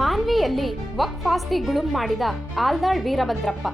ಮಾನ್ವಿಯಲ್ಲಿ ವಕ್ಫ್ ಆಸ್ತಿ ಗುಳುಂ ಮಾಡಿದ ಆಲ್ದಾಳ್ ವೀರಭದ್ರಪ್ಪ,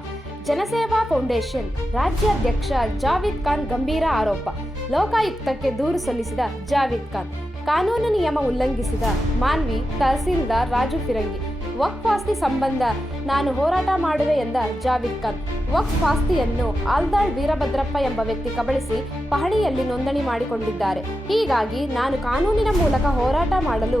ಜನಸೇವಾ ಫೌಂಡೇಶನ್ ರಾಜ್ಯಾಧ್ಯಕ್ಷ ಜಾವಿದ್ ಖಾನ್ ಗಂಭೀರ ಆರೋಪ, ಲೋಕಾಯುಕ್ತಕ್ಕೆ ದೂರು ಸಲ್ಲಿಸಿದ ಜಾವಿದ್ ಖಾನ್. ಕಾನೂನು ನಿಯಮ ಉಲ್ಲಂಘಿಸಿದ ಮಾನ್ವಿ ತಹಸೀಲ್ದಾರ್ ರಾಜು ಫಿರಂಗಿ ವಕ್ಫ್ ಆಸ್ತಿ ಸಂಬಂಧ ನಾನು ಹೋರಾಟ ಮಾಡುವೆ ಎಂದ ಜಾವಿದ್ ಖಾನ್. ವಕ್ಫ್ ಆಸ್ತಿಯನ್ನು ಆಲ್ದಾಳ್ ವೀರಭದ್ರಪ್ಪ ಎಂಬ ವ್ಯಕ್ತಿ ಕಬಳಿಸಿ ಪಹಣಿಯಲ್ಲಿ ನೋಂದಣಿ ಮಾಡಿಕೊಂಡಿದ್ದಾರೆ. ಹೀಗಾಗಿ ನಾನು ಕಾನೂನಿನ ಮೂಲಕ ಹೋರಾಟ ಮಾಡಲು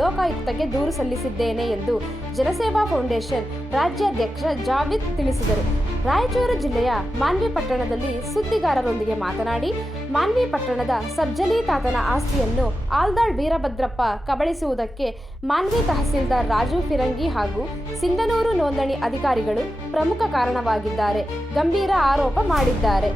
ಲೋಕಾಯುಕ್ತಕ್ಕೆ ದೂರು ಸಲ್ಲಿಸಿದ್ದೇನೆ ಎಂದು ಜನಸೇವಾ ಫೌಂಡೇಶನ್ ರಾಜ್ಯಾಧ್ಯಕ್ಷ ಜಾವಿದ್ ತಿಳಿಸಿದರು. ರಾಯಚೂರು ಜಿಲ್ಲೆಯ ಮಾನ್ವಿ ಪಟ್ಟಣದಲ್ಲಿ ಸುದ್ದಿಗಾರರೊಂದಿಗೆ ಮಾತನಾಡಿ, ಮಾನ್ವಿ ಪಟ್ಟಣದ ಸಬ್ಜಲಿ ತಾತನ ಆಸ್ತಿಯನ್ನು ಆಲ್ದಾಳ್ ವೀರಭದ್ರಪ್ಪ ಕಬಳಿಸುವುದಕ್ಕೆ ಮಾನ್ವಿ ತಹಸೀಲ್ದಾರ್ ರಾಜು ಫಿರಂಗಿ ಹಾಗೂ ಸಿಂಧನೂರು ನೋಂದಣಿ ಅಧಿಕಾರಿಗಳು ಪ್ರಮುಖ ಕಾರಣವಾಗಿದ್ದಾರೆ. ಗಂಭೀರ ಆರೋಪ ಮಾಡಿದ್ದಾರೆ.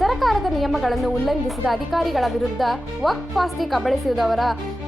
ಸರ್ಕಾರದ ನಿಯಮಗಳನ್ನು ಉಲ್ಲಂಘಿಸಿದ ಅಧಿಕಾರಿಗಳ ವಿರುದ್ಧ ವಕ್ಫ್ ಆಸ್ತಿ ಕಬಳಿಸಿದವರ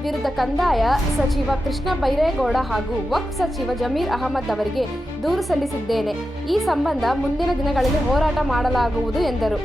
ವಿರುದ್ಧ ಕಂದಾಯ ಸಚಿವ ಕೃಷ್ಣ ಬೈರೇಗೌಡ ಹಾಗೂ ವಕ್ಫ್ ಸಚಿವ ಜಮೀರ್ ಅಹಮದ್ ಅವರಿಗೆ ದೂರು ಸಲ್ಲಿಸಿದ್ದೇನೆ. ಈ ಸಂಬಂಧ ಮುಂದಿನ ದಿನಗಳಲ್ಲಿ ಹೋರಾಟ ಮಾಡಲಾಗುವುದು ಎಂದರು.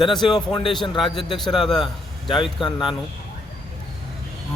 ಜನಸೇವಾ ಫೌಂಡೇಶನ್ ರಾಜ್ಯಾಧ್ಯಕ್ಷರಾದ ಜಾವಿದ್ ಖಾನ್ ನಾನು.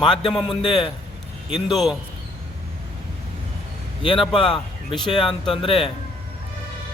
ಮಾಧ್ಯಮ ಮುಂದೆ ಇಂದು ಏನಪ್ಪ ವಿಷಯ ಅಂತಂದರೆ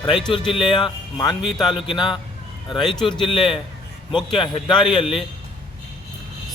ರಾಯಚೂರು ಜಿಲ್ಲೆಯ ಮಾನ್ವಿ ತಾಲೂಕಿನ ರಾಯಚೂರು ಜಿಲ್ಲೆ ಮುಖ್ಯ ಹೆದ್ದಾರಿಯಲ್ಲಿ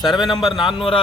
ಸರ್ವೆ ನಂಬರ್ ನಾನ್ನೂರ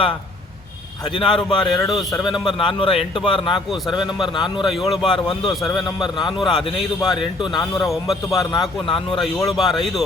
ಹದಿನಾರು ಬಾರ್ ಎರಡು, ಸರ್ವೆ ನಂಬರ್ ನಾನ್ನೂರ ಎಂಟು ಬಾರ್ ನಾಲ್ಕು, ಸರ್ವೆ ನಂಬರ್ ನಾನ್ನೂರ ಏಳು ಬಾರ್ ಒಂದು, ಸರ್ವೆ ನಂಬರ್ ನಾನ್ನೂರ ಹದಿನೈದು ಬಾರ್ ಎಂಟು, ನಾನ್ನೂರ ಒಂಬತ್ತು ಬಾರ್ ನಾಲ್ಕು, ನಾನ್ನೂರ ಏಳು ಬಾರ್ ಐದು.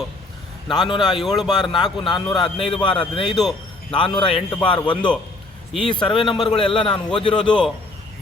ನಾನ್ನೂರ ಏಳು ಬಾರ್ ನಾಲ್ಕು ನಾನ್ನೂರ ಹದಿನೈದು ಬಾರ್ ಹದಿನೈದು ನಾನ್ನೂರ ಎಂಟು ಬಾರ್ ಒಂದು. ಈ ಸರ್ವೆ ನಂಬರ್ಗಳೆಲ್ಲ ನಾನು ಓದಿರೋದು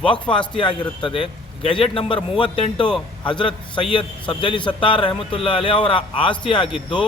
ವಕ್ಫ್ ಆಸ್ತಿ ಆಗಿರುತ್ತದೆ. ಗೆಜೆಟ್ ನಂಬರ್ ಮೂವತ್ತೆಂಟು, ಹಜರತ್ ಸೈಯದ್ ಸಬ್ಜಲಿ ಸತ್ತಾರ್ ರಹಮತುಲ್ಲಾ ಅಲಿ ಅವರ ಆಸ್ತಿಯಾಗಿದ್ದು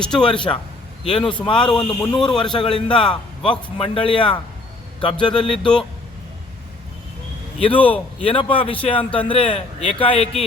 ಇಷ್ಟು ವರ್ಷ, ಏನು ಸುಮಾರು ಒಂದು ಮುನ್ನೂರು ವರ್ಷಗಳಿಂದ ವಕ್ಫ್ ಮಂಡಳಿಯ ಕಬ್ಜದಲ್ಲಿದ್ದು. ಇದು ಏನಪ್ಪ ವಿಷಯ ಅಂತಂದರೆ ಏಕಾಏಕಿ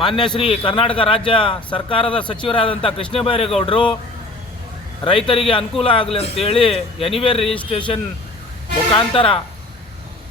ಮಾನ್ಯ ಶ್ರೀ ಕರ್ನಾಟಕ ರಾಜ್ಯ ಸರ್ಕಾರದ ಸಚಿವರಾದಂಥ ಕೃಷ್ಣ ಬೈರೇಗೌಡರು, ರೈತರಿಗೆ ಅನುಕೂಲ ಆಗಲಿ ಅಂತೇಳಿ ಎನಿವೇರ್ ರಿಜಿಸ್ಟ್ರೇಷನ್ ಮುಖಾಂತರ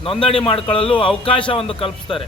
ನೋಂದಣಿ ಮಾಡಿಕೊಳ್ಳಲು ಅವಕಾಶ ಒಂದು ಕಲ್ಪಿಸ್ತಾರೆ.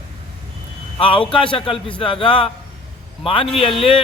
ಆ ಅವಕಾಶ ಕಲ್ಪಿಸಿದಾಗ ಮಾನ್ವಿಯಲ್ಲಿ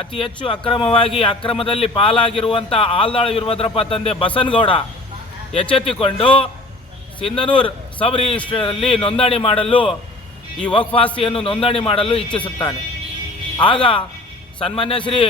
ಅತಿ ಹೆಚ್ಚು ಅಕ್ರಮವಾಗಿ ಅಕ್ರಮದಲ್ಲಿ ಪಾಲಾಗಿರುವಂಥ ಆಲ್ದಾಳ ವೀರಭದ್ರಪ್ಪ ತಂದೆ ಬಸನಗೌಡ ಎಚ್ಚೆತ್ತಿಕೊಂಡು ಸಿಂಧನೂರು ಸಬ್ ರಿಜಿಸ್ಟ್ರಲ್ಲಿ ನೋಂದಣಿ ಮಾಡಲು ಈ ವಕ್ಫಾಸ್ತಿಯನ್ನು ನೋಂದಣಿ ಮಾಡಲು ಇಚ್ಛಿಸುತ್ತಾನೆ. ಆಗ ಸನ್ಮಾನ್ಯ ಶ್ರೀ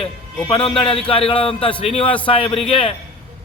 ಉಪನೋಂದಣಿ ಅಧಿಕಾರಿಗಳಾದಂಥ ಶ್ರೀನಿವಾಸ್ ಸಾಹೇಬರಿಗೆ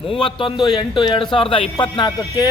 ಮೂವತ್ತೊಂದು ಎಂಟು ಎರಡು ಸಾವಿರದ ಇಪ್ಪತ್ತ್ನಾಲ್ಕಕ್ಕೆ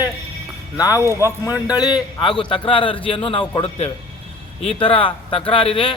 ನಾವು ವಕ್ ಮಂಡಳಿ ಹಾಗೂ ತಕರಾರು ಅರ್ಜಿಯನ್ನು ನಾವು ಕೊಡುತ್ತೇವೆ. ಈ ಥರ ತಕರಾರಿದೆ.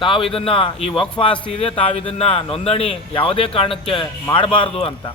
ತಾವು ಇದನ್ನು, ಈ ವಕ್ಫ್ ಆಸ್ತಿ ಇದೆ, ತಾವು ಇದನ್ನು ನೋಂದಣಿ ಯಾವುದೇ ಕಾರಣಕ್ಕೆ ಮಾಡಬಾರ್ದು ಅಂತ.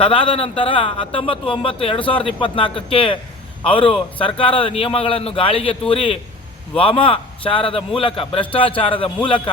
ತದಾದ ನಂತರ ಹತ್ತೊಂಬತ್ತು ಒಂಬತ್ತು ಎರಡು ಸಾವಿರದ ಇಪ್ಪತ್ತ್ನಾಲ್ಕಕ್ಕೆ ಅವರು ಸರ್ಕಾರದ ನಿಯಮಗಳನ್ನು ಗಾಳಿಗೆ ತೂರಿ ವಾಮಾಚಾರದ ಮೂಲಕ, ಭ್ರಷ್ಟಾಚಾರದ ಮೂಲಕ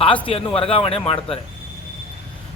ಆಸ್ತಿಯನ್ನು ವರ್ಗಾವಣೆ ಮಾಡ್ತಾರೆ.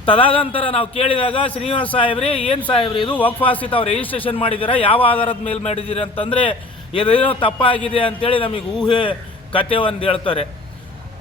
ತದಾದ ನಂತರ ನಾವು ಕೇಳಿದಾಗ, ಶ್ರೀನಿವಾಸ ಸಾಹೇಬ್ರಿ, ಏನು ಸಾಹೇಬ್ರಿ ಇದು? ವಕ್ಫ್ ಆಸ್ತಿ ತಾವು ರಿಜಿಸ್ಟ್ರೇಷನ್ ಮಾಡಿದ್ದೀರಾ? ಯಾವ ಆಧಾರದ ಮೇಲೆ ಮಾಡಿದ್ದೀರಿ ಅಂತಂದರೆ, ಇದೇನೋ ತಪ್ಪಾಗಿದೆ ಅಂತೇಳಿ ನಮಗೆ ಊಹೆ, ಕತೆ ಒಂದು ಹೇಳ್ತಾರೆ.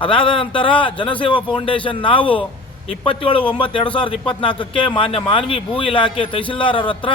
ಅದಾದ ನಂತರ ಜನಸೇವಾ ಫೌಂಡೇಶನ್ ನಾವು ಇಪ್ಪತ್ತೇಳು ಒಂಬತ್ತು ಎರಡು ಸಾವಿರದ ಇಪ್ಪತ್ನಾಲ್ಕಕ್ಕೆ ಮಾನ್ಯ ಮಾನ್ವಿ ಭೂ ಇಲಾಖೆ ತಹಸೀಲ್ದಾರ್ ಹತ್ರ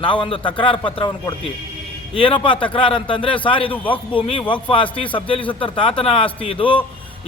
ನಾವೊಂದು ತಕರಾರು ಪತ್ರವನ್ನು ಕೊಡ್ತೀವಿ. ಏನಪ್ಪ ತಕರಾರು ಅಂತಂದರೆ, ಸರ್, ಇದು ವಕ್ಫ್ ಭೂಮಿ, ವಕ್ಫ್ ಆಸ್ತಿ, ಸಬ್ಜಲಿ ಸತ್ತರ ತಾತನ ಆಸ್ತಿ ಇದು.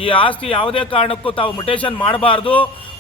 ಈ ಆಸ್ತಿ ಯಾವುದೇ ಕಾರಣಕ್ಕೂ ತಾವು ಮುಟೇಷನ್ ಮಾಡಬಾರ್ದು.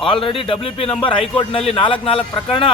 ಆಲ್ರೆಡಿ ಡಬ್ಲ್ಯೂ ಪಿ ನಂಬರ್ ಹೈಕೋರ್ಟ್ನಲ್ಲಿ ನಾಲ್ಕು ನಾಲ್ಕು ಪ್ರಕರಣ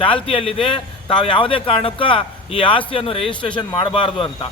ಚಾಲ್ತಿಯಲ್ಲಿದೆ. ತಾವು ಯಾವುದೇ ಕಾರಣಕ್ಕೂ ಈ ಆಸ್ತಿಯನ್ನು ರಿಜಿಸ್ಟ್ರೇಷನ್ ಮಾಡಬಾರ್ದು ಅಂತ.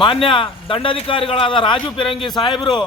ಮಾನ್ಯ ದಂಡಾಧಿಕಾರಿಗಳಾದ ರಾಜು ಪಿರಂಗಿ ಸಾಹೇಬರು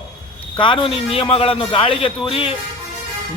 ಕಾನೂನಿ ನಿಯಮಗಳನ್ನು ಗಾಳಿಗೆ ತೂರಿ,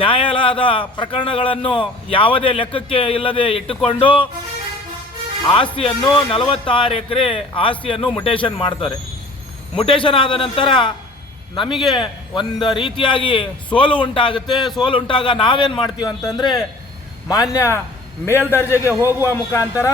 ನ್ಯಾಯಾಲಯದ ಪ್ರಕರಣಗಳನ್ನು ಯಾವುದೇ ಲೆಕ್ಕಕ್ಕೆ ಇಲ್ಲದೆ ಇಟ್ಟುಕೊಂಡು ಆಸ್ತಿಯನ್ನು ನಲವತ್ತಾರು ಎಕರೆ ಆಸ್ತಿಯನ್ನು ಮುಟೇಷನ್ ಮಾಡ್ತಾರೆ. ಮುಟೇಷನ್ ಆದ ನಂತರ ನಮಗೆ ಒಂದು ರೀತಿಯಾಗಿ ಸೋಲು ಉಂಟಾಗುತ್ತೆ. ಸೋಲು ಉಂಟಾಗ ನಾವೇನು ಮಾಡ್ತೀವಿ ಅಂತಂದರೆ ಮಾನ್ಯ ಮೇಲ್ದರ್ಜೆಗೆ ಹೋಗುವ ಮುಖಾಂತರ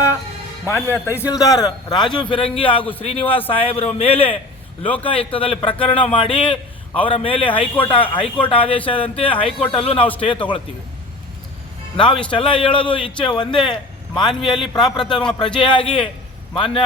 ಮಾನ್ಯ ತಹಸೀಲ್ದಾರ್ ರಾಜು ಫಿರಂಗಿ ಹಾಗೂ ಶ್ರೀನಿವಾಸ್ ಸಾಹೇಬರ ಮೇಲೆ ಲೋಕಾಯುಕ್ತದಲ್ಲಿ ಪ್ರಕರಣ ಮಾಡಿ ಅವರ ಮೇಲೆ ಹೈಕೋರ್ಟ್ ಹೈಕೋರ್ಟ್ ಆದೇಶದಂತೆ ಹೈಕೋರ್ಟಲ್ಲೂ ನಾವು ಸ್ಟೇ ತಗೊಳ್ತೀವಿ. ನಾವು ಇಷ್ಟೆಲ್ಲ ಹೇಳೋದು ಇಚ್ಛೆ ಒಂದೇ. ಮಾನ್ವಿಯಲ್ಲಿ ಪ್ರಾಪ್ರಥಮ ಪ್ರಜೆಯಾಗಿ ಮಾನ್ಯ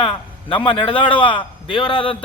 ನಮ್ಮ ನಡೆದಾಡುವ ದೇವರಾದಂಥ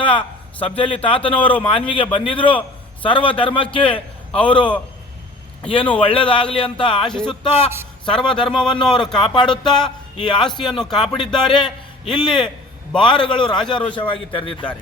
ಸಬ್ಜಲ್ಲಿ ತಾತನವರು ಮಾನ್ವಿಗೆ ಬಂದಿದ್ದರು ಸರ್ವ ಧರ್ಮಕ್ಕೆ ಅವರು ಏನು ಒಳ್ಳೆಯದಾಗಲಿ ಅಂತ ಆಶಿಸುತ್ತಾ ಸರ್ವ ಧರ್ಮವನ್ನು ಅವರು ಕಾಪಾಡುತ್ತಾ ಈ ಆಸ್ತಿಯನ್ನು ಕಾಪಾಡಿದ್ದಾರೆ. ಇಲ್ಲಿ ಬಾರುಗಳು ರಾಜಾರೋಷವಾಗಿ ತೆರೆದಿದ್ದಾರೆ.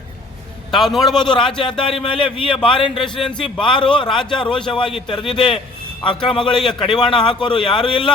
ತಾವು ನೋಡ್ಬೋದು ರಾಜ್ಯ ಹೆದ್ದಾರಿ ಮೇಲೆ V A bar and residency bar ರಾಜಾರೋಷವಾಗಿ ತೆರೆದಿದೆ. ಅಕ್ರಮಗಳಿಗೆ ಕಡಿವಾಣ ಹಾಕೋರು ಯಾರೂ ಇಲ್ಲ.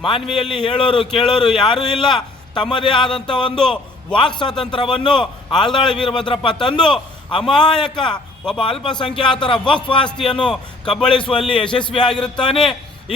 ಮಾನ್ವಿಯಲ್ಲಿ ಹೇಳೋರು ಕೇಳೋರು ಯಾರೂ ಇಲ್ಲ. ತಮ್ಮದೇ ಆದಂಥ ಒಂದು ವಾಕ್ ಸ್ವಾತಂತ್ರ್ಯವನ್ನು ಆಲ್ದಾಳ ವೀರಭದ್ರಪ್ಪ ತಂದು ಅಮಾಯಕ ಒಬ್ಬ ಅಲ್ಪಸಂಖ್ಯಾತರ ವಕ್ಫ್ ಆಸ್ತಿಯನ್ನು ಕಬ್ಬಳಿಸುವಲ್ಲಿ ಯಶಸ್ವಿಯಾಗಿರುತ್ತಾನೆ.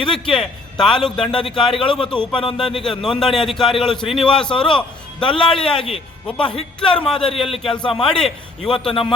ಇದಕ್ಕೆ ತಾಲೂಕು ದಂಡಾಧಿಕಾರಿಗಳು ಮತ್ತು ಉಪ ನೋಂದಣಿ ನೋಂದಣಿ ಅಧಿಕಾರಿಗಳು ಶ್ರೀನಿವಾಸ್ ಅವರು ದಲ್ಲಾಳಿಯಾಗಿ ಒಬ್ಬ ಹಿಟ್ಲರ್ ಮಾದರಿಯಲ್ಲಿ ಕೆಲಸ ಮಾಡಿ ಇವತ್ತು ನಮ್ಮ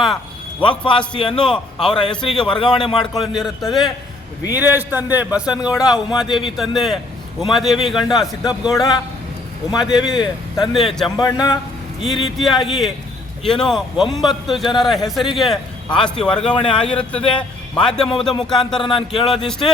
ವಕ್ಫ್ ಆಸ್ತಿಯನ್ನು ಅವರ ಹೆಸರಿಗೆ ವರ್ಗಾವಣೆ ಮಾಡಿಕೊಂಡಿರುತ್ತದೆ ವೀರೇಶ್ ತಂದೆ, ಬಸನಗೌಡ, ಉಮಾದೇವಿ ತಂದೆ ಉಮಾದೇವಿ ಗಂಡ ಸಿದ್ದಪ್ಪಗೌಡ, ಉಮಾದೇವಿ ತಂದೆ ಜಂಬಣ್ಣ ಈ ರೀತಿಯಾಗಿ ಏನೋ ಒಂಬತ್ತು ಜನರ ಹೆಸರಿಗೆ ಆಸ್ತಿ ವರ್ಗಾವಣೆ ಆಗಿರುತ್ತದೆ. ಮಾಧ್ಯಮದ ಮುಖಾಂತರ ನಾನು ಕೇಳೋದಿಷ್ಟೇ.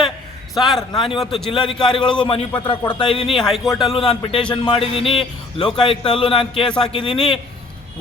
ಸರ್, ನಾನಿವತ್ತು ಜಿಲ್ಲಾಧಿಕಾರಿಗಳಿಗೂ ಮನವಿ ಪತ್ರ ಕೊಡ್ತಾ ಇದ್ದೀನಿ. ಹೈಕೋರ್ಟಲ್ಲೂ ನಾನು ಪಿಟಿಷನ್ ಮಾಡಿದ್ದೀನಿ. ಲೋಕಾಯುಕ್ತಲ್ಲೂ ನಾನು ಕೇಸ್ ಹಾಕಿದ್ದೀನಿ.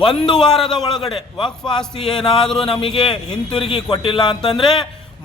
ಒಂದು ವಾರದ ಒಳಗಡೆ ವಕ್ಫ್ ಆಸ್ತಿ ಏನಾದರೂ ನಮಗೆ ಹಿಂತಿರುಗಿ ಕೊಟ್ಟಿಲ್ಲ ಅಂತಂದರೆ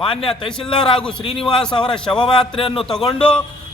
ಮಾನ್ಯ ತಹಸೀಲ್ದಾರ್ ಹಾಗೂ ಶ್ರೀನಿವಾಸ್ ಅವರ ಶವಯಾತ್ರೆಯನ್ನು ತಗೊಂಡು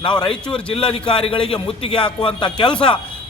ನಾವು ರಾಯಚೂರು ಜಿಲ್ಲಾಧಿಕಾರಿಗಳಿಗೆ ಮುತ್ತಿಗೆ ಹಾಕುವಂಥ ಕೆಲಸ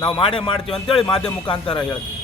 ನಾವು ಮಾಡೇ ಮಾಡ್ತೀವಿ ಅಂತೇಳಿ ಮಾಧ್ಯಮ ಮುಖಾಂತರ ಹೇಳ್ತೀವಿ.